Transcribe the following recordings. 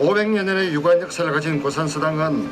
500년의 유관 역사를 가진 고산서당은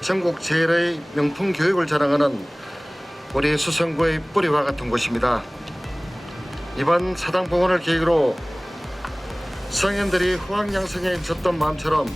전국 제일의 명품 교육을 자랑하는 우리 수성구의 뿌리와 같은 곳입니다. 이번 사당 봉헌을 계기로 성인들이 후황양성에 젖던 마음처럼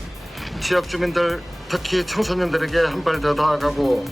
지역 주민들 특히 청소년들에게 한 발 더 나아가고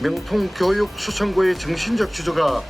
명품 교육 수성구의 정신적 주주가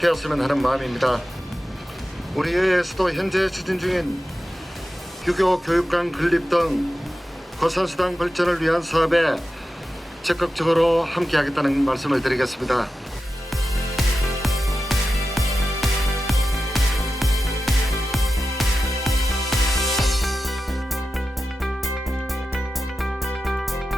되었으면 하는 마음입니다. 우리 의회에서도 현재 추진 중인 유교 교육관 건립 등 고산수당 발전을 위한 사업에 적극적으로 함께하겠다는 말씀을 드리겠습니다.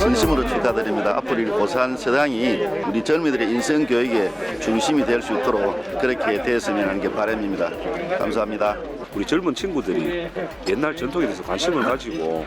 진심으로 축하드립니다. 앞으로 이 고산 서당이 우리 젊이들의 인성 교육의 중심이 될 수 있도록 그렇게 되었으면 하는 게 바람입니다. 감사합니다. 우리 젊은 친구들이 옛날 전통에 대해서 관심을 가지고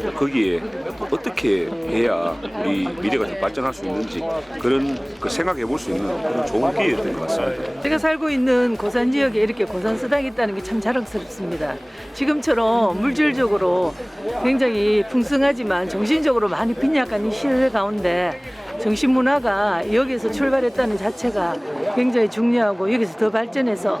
거기에 어떻게 해야 우리 미래가 좀 발전할 수 있는지 그런 그 생각해 볼 수 있는 그런 좋은 기회였던 것 같습니다. 제가 살고 있는 고산 지역에 이렇게 고산 수당이 있다는 게 참 자랑스럽습니다. 지금처럼 물질적으로 굉장히 풍성하지만 정신적으로 많이 빈약한 이 시대 가운데 정신 문화가 여기서 출발했다는 자체가 굉장히 중요하고 여기서 더 발전해서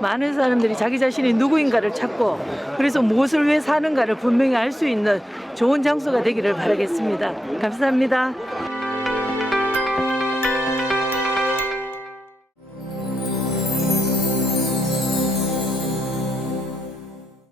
많은 사람들이 자기 자신이 누구인가를 찾고 그래서 무엇을 왜 사는가를 분명히 알 수 있는 좋은 장소가 되기를 바라겠습니다. 감사합니다.